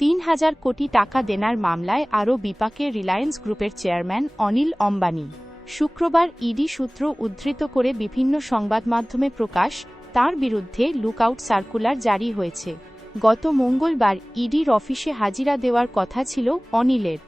তিন হাজার কোটি টাকা দেনার মামলায় আরও বিপাকে রিলায়েন্স গ্রুপের চেয়ারম্যান অনিল অম্বানি। শুক্রবার ইডি সূত্র উদ্ধৃত করে বিভিন্ন সংবাদ মাধ্যমে প্রকাশ, তার বিরুদ্ধে লুকআউট সার্কুলার জারি হয়েছে। গত মঙ্গলবার ইডির অফিসে হাজিরা দেওয়ার কথা ছিল অনিলের।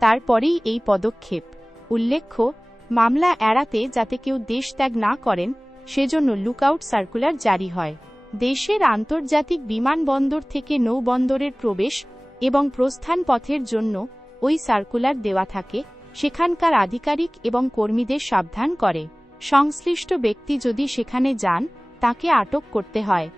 তারপরেই এই পদক্ষেপ। উল্লেখ্য, মামলা এড়াতে যাতে কেউ দেশ ত্যাগ না করেন, সেজন্য লুকআউট সার্কুলার জারি হয়। দেশের আন্তর্জাতিক বিমানবন্দর থেকে নৌবন্দরের প্রবেশ এবং প্রস্থান পথের জন্য ওই সার্কুলার দেওয়া থাকে, সেখানকার আধিকারিক এবং কর্মীদের সাবধান করে। সংশ্লিষ্ট ব্যক্তি যদি সেখানে যান, তাকে আটক করতে হয়।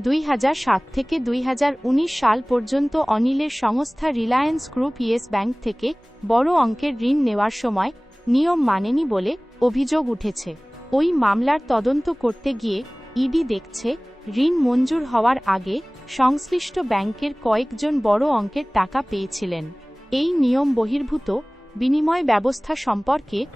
দুই হাজার সাত থেকে দুই হাজার উনিশ সাল পর্যন্ত অনিলের সংস্থা রিলায়েন্স গ্রুপ ইয়েস ব্যাংক থেকে বড় অঙ্কের ঋণ নেওয়ার সময় নিয়ম মানেনি বলে অভিযোগ উঠেছে। ওই মামলার তদন্ত করতে গিয়ে ইডি দেখছে, ঋণ মঞ্জুর হওয়ার আগে সংশ্লিষ্ট ব্যাংকের কয়েকজন বড় অঙ্কের টাকা পেয়েছিলেন। এই নিয়ম বহির্ভূত, বিনিময় ব্যবস্থা সম্পর্কে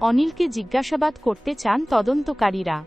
অনিলকে জিজ্ঞাসাবাদ করতে চান তদন্তকারীরা।